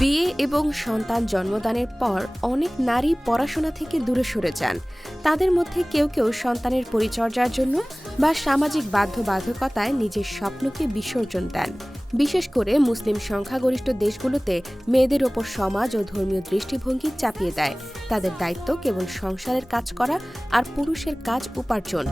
বিয়ে এবং সন্তান জন্মদানের পর অনেক নারী পড়াশোনা থেকে দূরে সরে যান। তাদের মধ্যে কেউ কেউ সন্তানের পরিচর্যার জন্য বা সামাজিক বাধ্যবাধকতায় নিজের স্বপ্নকে বিসর্জন দেন। বিশেষ করে মুসলিম সংখ্যাগরিষ্ঠ দেশগুলোতে মেয়েদের ওপর সমাজ ও ধর্মীয় দৃষ্টিভঙ্গি চাপিয়ে দেয়। তাদের দায়িত্ব কেবল সংসারের কাজ করা আর পুরুষের কাজ উপার্জন।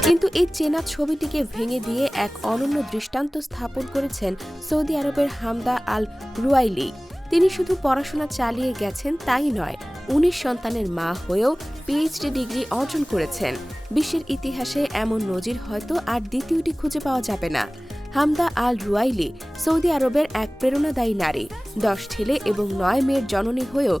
এই চেনা ছবিটিকে ভেঙে দিয়ে এক অনন্য দৃষ্টান্ত স্থাপন করেছেন সৌদি আরবের হামদা আল রুয়াইলি। তিনি শুধু পড়াশোনা চালিয়ে গেছেন, তাই নয়। উনিশ সন্তানের মা হয়েও পিএইচডি ডিগ্রি অর্জন করেছেন। বিশ্বের ইতিহাসে এমন নজির হয়তো আর দ্বিতীয়টি খুঁজে পাওয়া যাবে না। হামদা আল রুয়াইলি সৌদি আরবের এক প্রেরণাদায়ী নারী, দশ ছেলে এবং নয় মেয়ের জননী হয়েও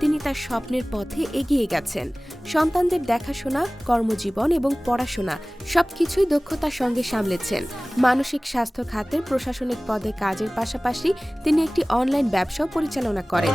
তিনি তার স্বপ্নের পথে এগিয়ে গেছেন। সন্তানদের দেখাশোনা, কর্মজীবন এবং পড়াশোনা সবকিছুই দক্ষতার সঙ্গে সামলেছেন। মানসিক স্বাস্থ্য খাতের প্রশাসনিক পদে কাজের পাশাপাশি তিনি একটি অনলাইন ব্যবসাও পরিচালনা করেন।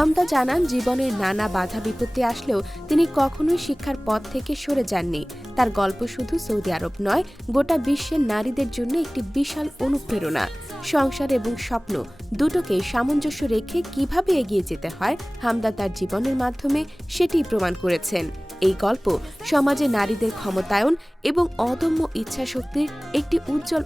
হামদা জানান জীবনের নানা বাধা বিপত্তি আসলেও তিনি কখনোই শিক্ষার পথ থেকে সরে যাননি। তার গল্প শুধু সৌদি আরব নয়, গোটা বিশ্বের নারীদের জন্য একটি বিশাল অনুপ্রেরণা। সংসার এবং স্বপ্ন দুটোকেই সামঞ্জস্য রেখে কীভাবে এগিয়ে যেতে হয়, হামদা তার জীবনের মাধ্যমে সেটিই প্রমাণ করেছেন। এই গল্প সমাজে নারীদের ক্ষমতায়ন এবং অদম্য ইচ্ছাশক্তির একটি উজ্জ্বল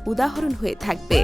উদাহরণ হয়ে থাকবে।